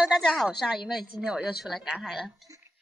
Hello，大家好，我是阿姨妹，今天我又出来赶海了，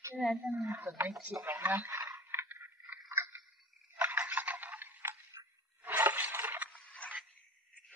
现在正准备起网呢。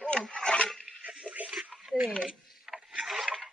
哇，对，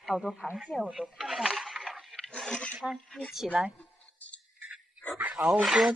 好多螃蟹我都看到了，看一起来，好多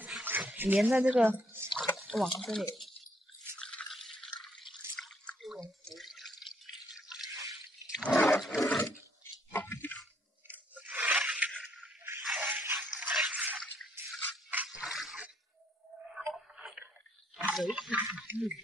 粘在这个网这里。有一条黄鱼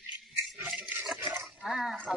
啊，好，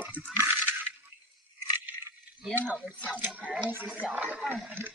也好的小的那些小的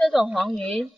这种黄鱼，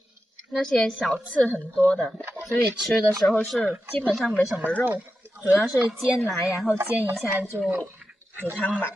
那些小刺很多的，所以吃的时候是基本上没什么肉，主要是煎来然后煎一下就煮汤吧，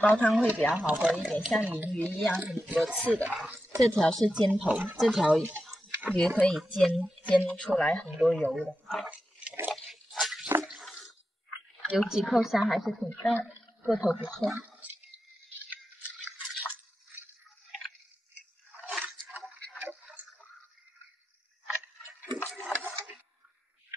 煲汤会比较好喝一点，像银鱼一样很多刺的。这条是尖头，这条。鱼可以煎，煎出来很多油的。有几口虾还是挺大，个头不错。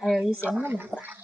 还有一些木瓜。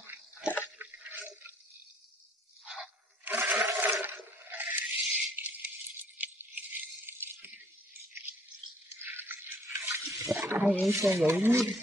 有些油腻。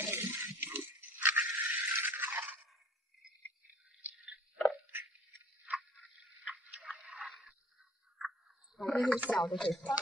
把这个小的给放，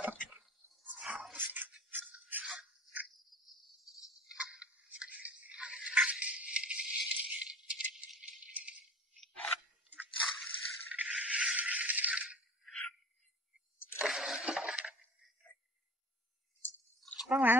放完。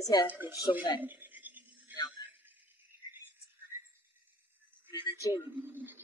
而且很松哎，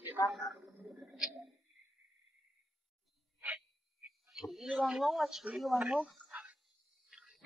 没办法，啊，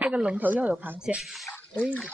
这个龙头又有螃蟹，哎，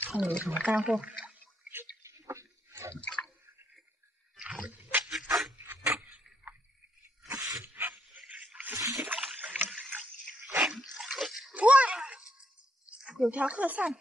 看有什么干货。五条鹤鳝，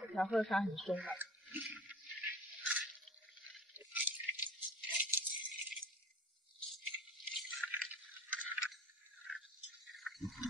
这条鹤鳝很深的。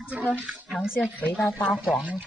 这个螃蟹肥到发黄了，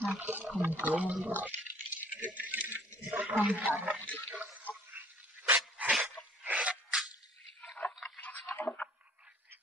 看，很的，放个。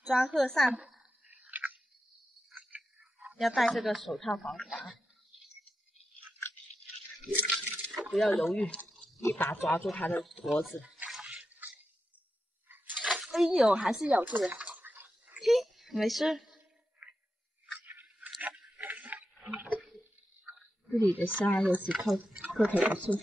抓鹤虾要戴这个手套防滑，不要犹豫，一把抓住它的脖子。哎呦，还是咬住了！嘿，没事。这里的虾尤其颗，个头不错。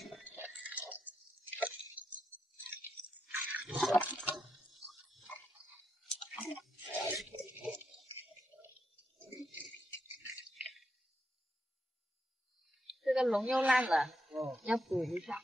这个龙又烂了，嗯，要补一下。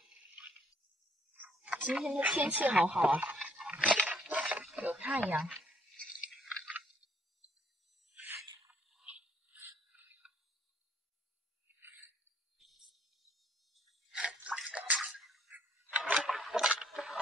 今天的天气好好啊，有太阳。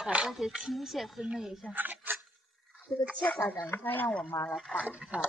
把这些青蟹分类一下，这个蟹爪等一下让我妈来打一下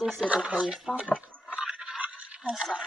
这些都可以放，太小了。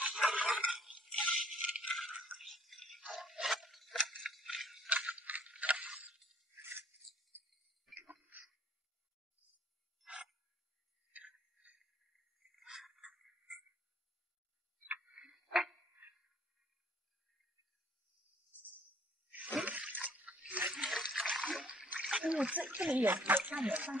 这里有有上有上，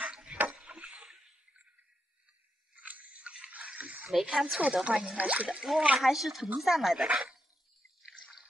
没看错的话应该是的，哇，还是藤上来的。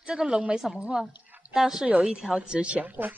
这个龙没什么货，倒是有一条值钱货，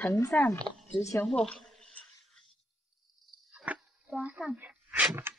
藤扇值钱货，抓扇，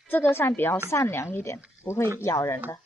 这个扇比较善良一点，不会咬人的，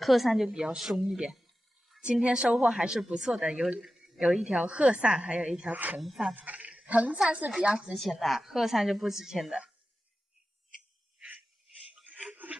鹤扇就比较凶一点。今天收获还是不错的，有有一条鹤扇，还有一条藤扇。藤扇是比较值钱的，鹤扇就不值钱的。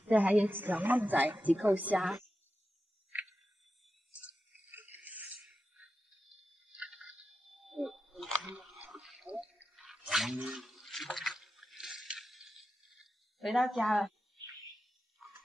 对，还有几条旺仔，几口虾。回到家了，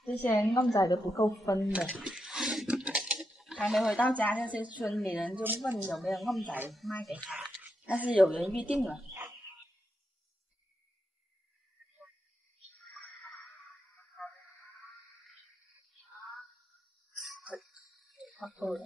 这些弄仔都不够分的，还没回到家，那些村里人就问有没有弄仔卖给他，但是有人预定了。太臭了！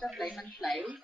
得礼品礼，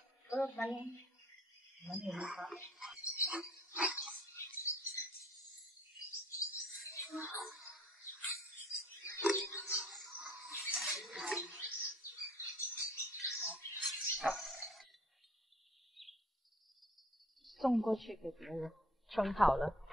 送过去给别人，穿好了。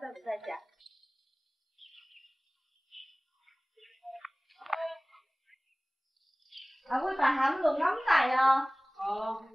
在不在家？还会把喊龙弄大呀！哦。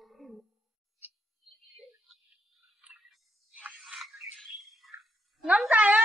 喊大啊！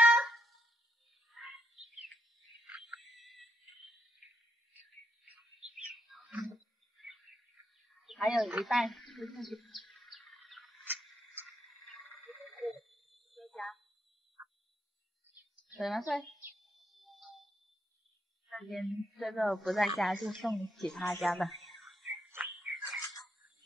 还有一半，什么睡。这边这个不在家就送其他家的，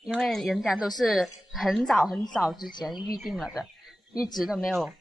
因为人家都是很早很早之前预定了的，一直都没有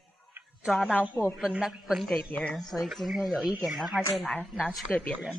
抓到货分那分给别人，所以今天有一点的话就拿拿去给别人。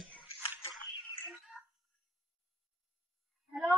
Hello，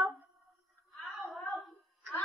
好，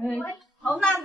好，好，好，好打，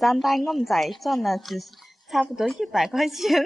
三袋旺仔赚了只差不多一百块钱。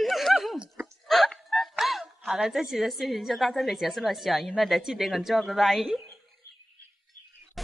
好了，这期的视频就到这里结束了。小鱼妹的记得关注，拜拜。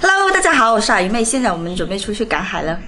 Hello，大家好，我是小鱼妹。现在我们准备出去赶海了。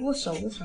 握手，握手。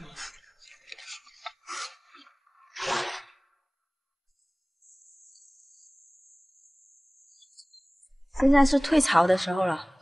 现在是退潮的时候了。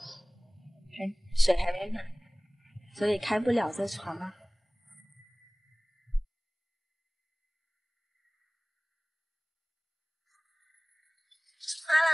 水还没满，所以开不了这船吗？拜拜！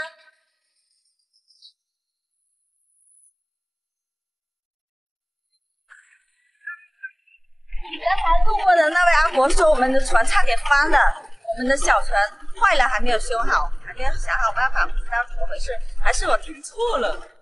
刚才路过的那位阿伯说我们的船差点翻了，我们的小船坏了还没有修好，还没有想好办法，不知道怎么回事，还是我听错了？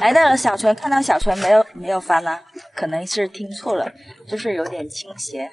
来到了小船，看到小船没有没有翻了，可能是听错了，就是有点倾斜，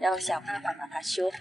要想办法把它修复。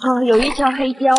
啊，有一条黑雕，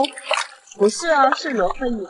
不是啊，是罗非鱼吧？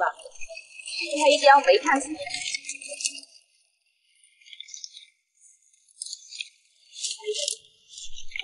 黑鲷没看错，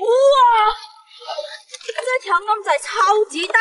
哇！这条旺仔超级大，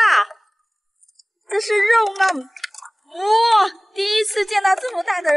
这是肉浪，哇！第一次见到这么大的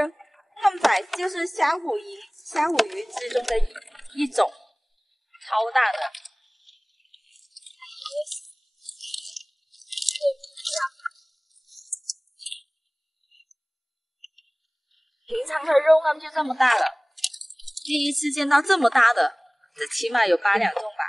旺仔，就是虾虎鱼，虾虎鱼之中的一种，超大的。平常的肉那么就这么大了，第一次见到这么大的，这起码有八两重吧，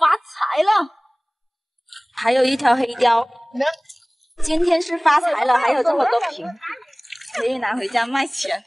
发财了！还有一条黑雕，今天是发财了，还有这么多平，可以拿回家卖钱。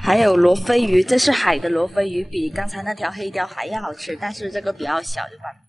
还有罗非鱼，这是海的罗非鱼，比刚才那条黑雕还要好吃，但是这个比较小，就把。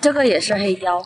这个也是黑鲷，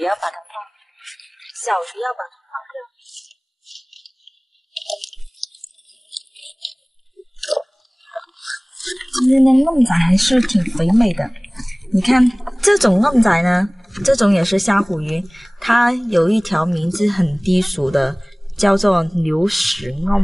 也要把它放。小的要把它放掉。今天的弄仔还是挺肥美的，你看这种弄仔呢，这种也是虾虎鱼，它有一条名字很低俗的，叫做“牛屎弄，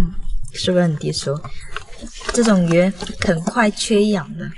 是不是很低俗？这种鱼很快缺氧的。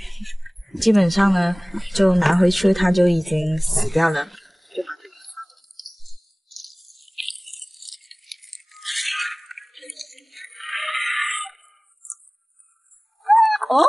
基本上呢，就拿回去，它就已经死掉了。哦，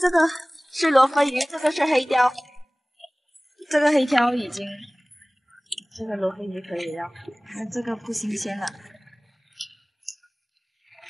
这个是罗非鱼，这个是黑鲷，这个黑鲷已经，这个罗非鱼可以要，但这个不新鲜了。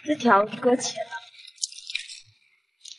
这条搁浅了，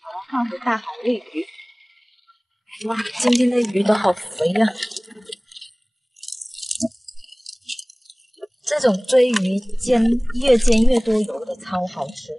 好它放回大海喂鱼。哇，今天的鱼都好肥呀！这种追鱼煎越煎越多油的，超好吃。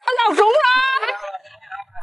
它咬中了，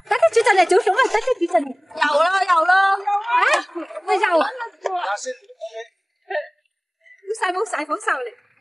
大家注意点，来，小心啊！大家注意点，咬了，咬了！哎，快一下我。你晒风晒风啥嘞？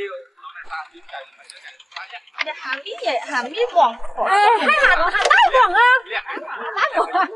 你下面也下面黄，哎，还下下大黄啊，大黄啊，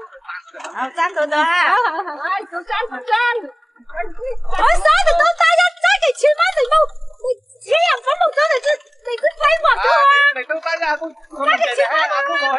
好，三十多啊，好好好，来做三十，我三十多单呀，单给全班人报，你确认不录到你只，你只推广哥啊，你多单呀，单给全班人啊，啊，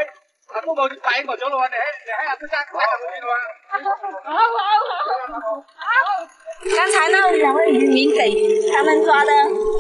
全部你推广走了啊，你你还要做单，还要做单啊，好好好，啊。刚才那两位渔民给他们抓的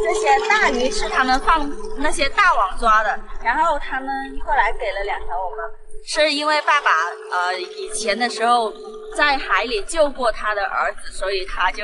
这些大鱼是他们放那些大网抓的，然后他们过来给了两条我们。是因为爸爸呃以前的时候在海里救过他的儿子，所以他就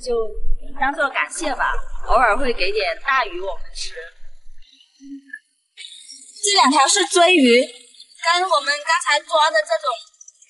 就当做感谢吧，偶尔会给点大鱼我们吃。这两条是锥鱼，跟我们刚才抓的这种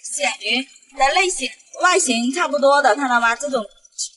鲜鱼的类型。外形差不多的，看到吗？这种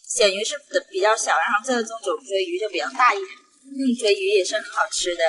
鲜鱼是比较小，然后这种种锥鱼就比较大一点。那种鱼也是很好吃的。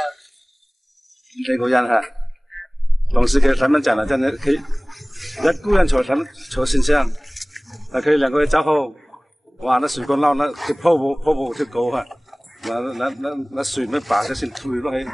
这个人哈，老师给咱们讲了，真的可以。一个人从咱们从身上，还可以两个月之后，哇，那水跟捞那泡布泡布就够哈。那那那那水没拔，的是推落去。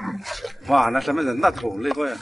哇，那上面人那头那个呀，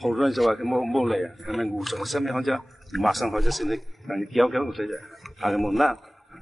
好多人啊，那摸摸来啊，那湖上下面好像。马上好就成日同你叫叫个仔就下佢门啦。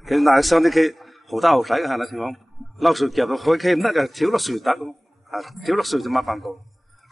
佢那时候你佢好得好使嘅吓，那情况捞水夹到开开唔得个跳落水得嘅，啊跳粒水就冇办法。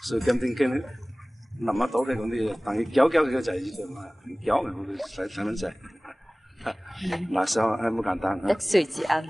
所以咁点佢那得多，佢讲啲同佢叫叫个仔就我嘅，使点蚊仔。那时候系唔简单。得水之恩，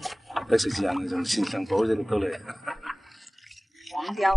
得水之恩就千层保即系到嚟。黄彪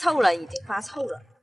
臭了，已经发臭了。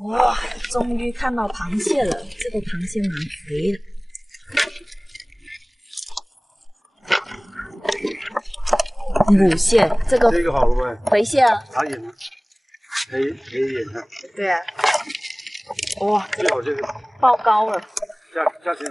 哇，终于看到螃蟹了！这个螃蟹蛮肥的，母蟹，这个这个好了呗，肥蟹啊，啥眼啊？黑黑眼的，对啊，哇，这最好这个爆高了，下下去，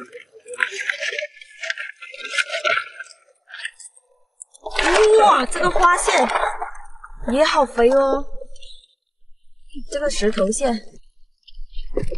哇，这个花蟹也好肥哦，这个石头蟹。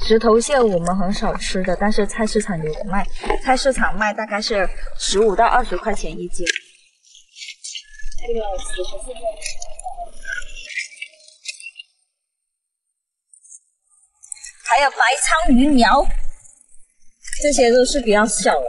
石头蟹我们很少吃的，但是菜市场有卖，菜市场卖大概是十五到二十块钱一斤。还有白鲳鱼苗，这些都是比较小的。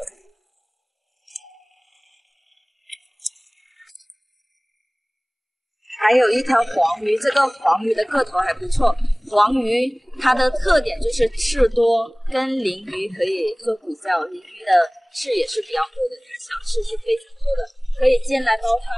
还有一条黄鱼，这个黄鱼的个头还不错。黄鱼它的特点就是刺多，跟鲮鱼可以做比较。鲮鱼的刺也是比较厚的，它小刺是非常多的，可以煎来煲汤。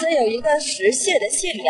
这有一个石蟹的蟹苗。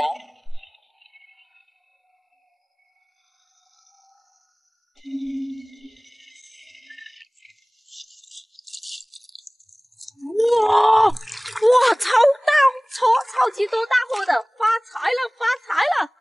哇！哇！超大超超级多大货的，发财了，发财了！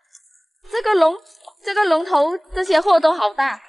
这个龙，这个龙头，这些货都好大，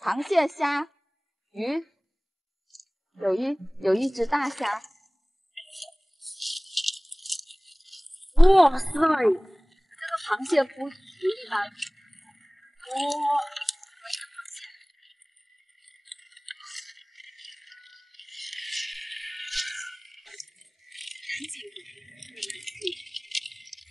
螃蟹、虾、鱼，有一有一只大虾，哇塞，这个螃蟹不一般，哇，赶紧。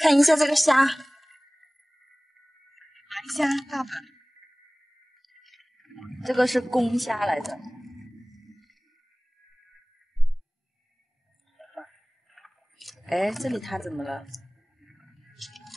看一下这个虾，虾大这个是公虾来着。哎，这里它怎么了？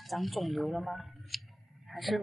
长肿瘤了吗？还是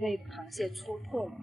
被螃蟹戳破了？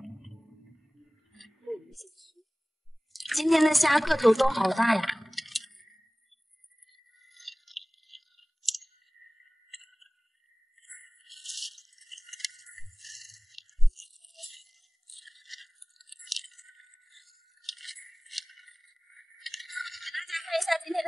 今天的虾个头都好大呀！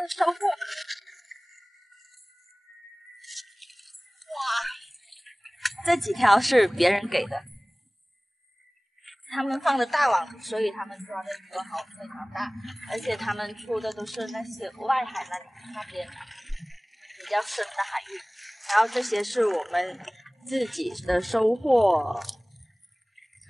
收获！哇，这几条是别人给的，他们放的大网，所以他们抓的鱼好非常大，而且他们出的都是那些外海那里那边比较深的海域。然后这些是我们自己的收获，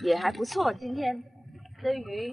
也还不错。今天的鱼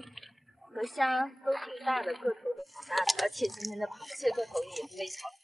和虾都挺大的个头。啊，而且今天的螃蟹做头也非常的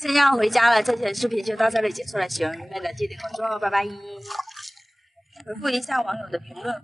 现在要回家了，这期的视频就到这里结束了。喜欢鱼妹的记得关注，哦，拜拜！回复一下网友的评论：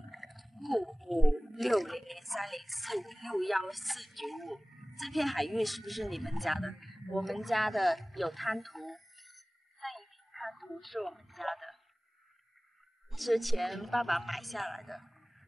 五五六零零三零四五六幺四九五，这片海域是不是你们家的？我们家的有滩涂，那一片滩涂是我们家的，之前爸爸买下来的。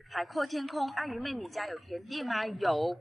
海阔天空，阿鱼妹，你家有田地吗？有。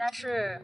但是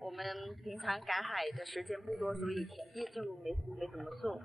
我们平常赶海的时间不多，所以田地就没没怎么种。